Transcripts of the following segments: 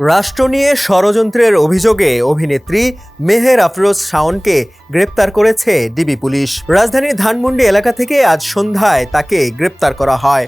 রাষ্ট্র নিয়ে ষড়যন্ত্রের অভিযোগে অভিনেত্রী মেহের আফরোজ শাওনকে গ্রেপ্তার করেছে ডিবি পুলিশ। রাজধানীর ধানমন্ডি এলাকা থেকে আজ সন্ধ্যায় তাকে গ্রেপ্তার করা হয়।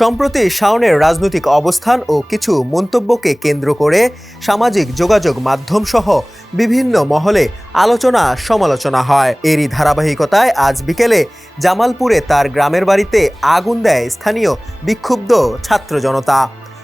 সম্প্রতি শাওনের রাজনৈতিক অবস্থান ও কিছু মন্তব্যকে কেন্দ্র করে সামাজিক যোগাযোগ মাধ্যম সহ বিভিন্ন মহলে আলোচনা সমালোচনা হয়। এরই ধারাবাহিকতায় আজ বিকেলে জামালপুরে তার গ্রামের বাড়িতে আগুন দেয় স্থানীয় বিক্ষুব্ধ ছাত্র জনতা।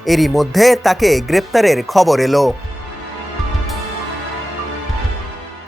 এরই মধ্যে তাকে গ্রেপ্তারের খবর এলো।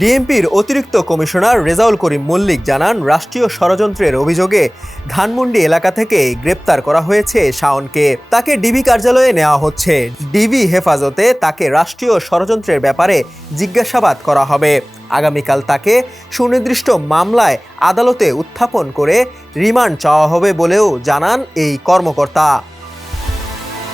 ডিএমপির অতিরিক্ত কমিশনার রেজাউল করিম মল্লিক জানান, রাষ্ট্রীয় ষড়যন্ত্রের অভিযোগে ধানমন্ডি এলাকা থেকে গ্রেপ্তার করা হয়েছে শাওনকে। তাকে ডিবি কার্যালয়ে নেওয়া হচ্ছে। ডিবি হেফাজতে তাকে রাষ্ট্রীয় ষড়যন্ত্রের ব্যাপারে জিজ্ঞাসাবাদ করা হবে। আগামীকাল তাকে সুনির্দিষ্ট মামলায় আদালতে উত্থাপন করে রিমান্ড চাওয়া হবে বলেও জানান এই কর্মকর্তা।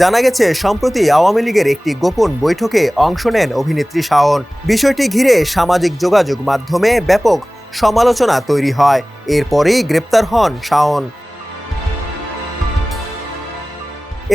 জানা গেছে, সম্প্রতি আওয়ামী লীগের একটি গোপন বৈঠকে অংশ নেন অভিনেত্রী শাওন। বিষয়টি ঘিরে সামাজিক যোগাযোগ মাধ্যমে ব্যাপক সমালোচনা তৈরি হয়। এরপরেই গ্রেপ্তার হন শাওন।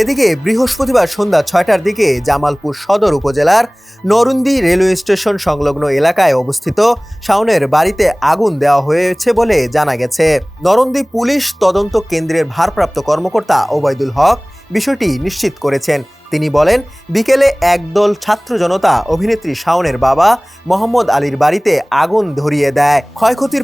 এদিকে বৃহস্পতিবার সন্ধ্যা ছয়টার দিকে জামালপুর সদর উপজেলার নরুন্দি রেলওয়ে স্টেশন সংলগ্ন এলাকায় অবস্থিত শাওনের বাড়িতে আগুন দেওয়া হয়েছে বলে জানা গেছে। নরন্দি পুলিশ তদন্ত কেন্দ্রের ভারপ্রাপ্ত কর্মকর্তা ওবায়দুল হক বিষয়টি নিশ্চিত করেছেন। তিনি বলেন, বিকেলে একদল ছাত্র জনতা অভিনেত্রী শাওনের বাবা মোহাম্মদ আলীর বাড়িতে আগুন ধরিয়ে দেয়। ক্ষয়ক্ষতির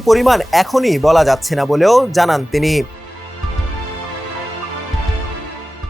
পরিমাণ এখনই বলা যাচ্ছে না বলেও জানান তিনি।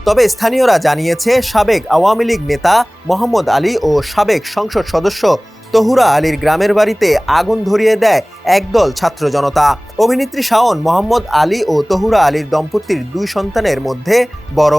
তবে স্থানীয়রা জানিয়েছে, সাবেক আওয়ামী লীগ নেতা মোহাম্মদ আলী ও সাবেক সংসদ সদস্য তহুরা আলীর গ্রামের বাড়িতে আগুন ধরিয়ে দেয় একদল ছাত্র জনতা। অভিনেত্রী শাওন মোহাম্মদ আলী ও তহুরা আলীর দম্পতির দুই সন্তানের মধ্যে বড়।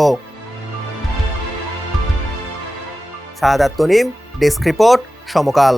Shahadat Tanim, desk report Samakal.